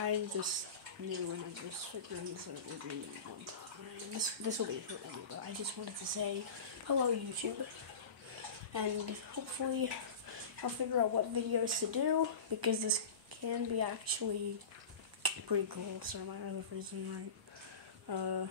I'm just new and I'm just figuring this out every one time. This this will be short anyway, but I just wanted to say hello YouTube. And hopefully I'll figure out what videos to do because this can be actually pretty cool. Sorry, my other isn't right. Uh,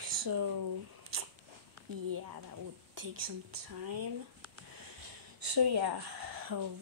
so yeah, that will take some time. So yeah, I'll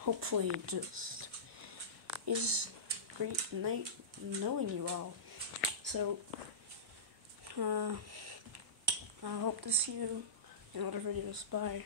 hopefully just is great night knowing you all. So uh, I hope to see you in other videos. Bye.